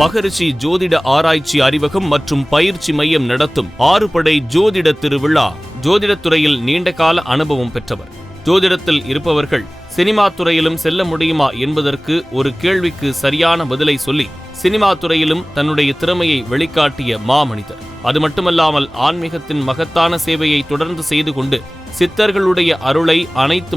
மகரிஷி ஜோதிட ஆராய்ச்சி அறிவகம் மற்றும் பயிற்சி மையம் நடத்தும் ஆறுபடை ஜோதிட திருவிழா ஜோதிடத்துறையில் நீண்டகால அனுபவம் பெற்றவர். ஜோதிடத்தில் இருப்பவர்கள் சினிமா துறையிலும் செல்ல முடியுமா என்பதற்கு ஒரு கேள்விக்கு சரியான பதிலை சொல்லி சினிமா துறையிலும் தன்னுடைய திறமையை வெளிக்காட்டிய மாமனிதர். அது மட்டுமல்லாமல் ஆன்மீகத்தின் மகத்தான சேவையை தொடர்ந்து செய்து கொண்டு சித்தர்களுடைய அருளை அனைத்து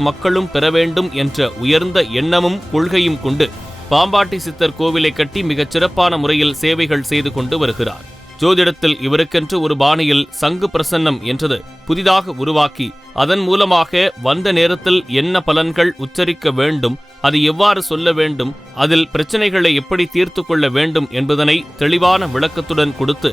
மக்களும் பெற வேண்டும் என்ற உயர்ந்த எண்ணமும் கொள்கையும் கொண்டு பாம்பாட்டி சித்தர் கோவிலை கட்டி மிகச் சிறப்பான முறையில் சேவைகள் செய்து கொண்டு வருகிறார். ஜோதிடத்தில் இவருக்கென்று ஒரு பாணியில் சங்கு பிரசன்னம் என்றது புதிதாக உருவாக்கி அதன் மூலமாக வந்த நேரத்தில் என்ன பலன்கள் உச்சரிக்க வேண்டும் அது எவ்வாறு சொல்ல வேண்டும் அதில் பிரச்சனைகளை எப்படி தீர்த்து கொள்ள வேண்டும் என்பதனை தெளிவான விளக்கத்துடன் கொடுத்து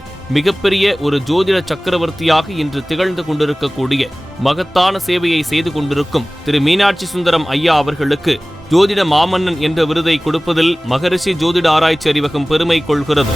மிகப்பெரிய ஒரு ஜோதிட சக்கரவர்த்தியாக இன்று திகழ்ந்து கொண்டிருக்கக்கூடிய மகத்தான சேவையை செய்து கொண்டிருக்கும் திரு மீனாட்சி சுந்தரம் ஐயா அவர்களுக்கு ஜோதிட மாமன்னன் என்ற விருதை கொடுப்பதில் மகரிஷி ஜோதிட ஆராய்ச்சி அறிவகம் பெருமை கொள்கிறது.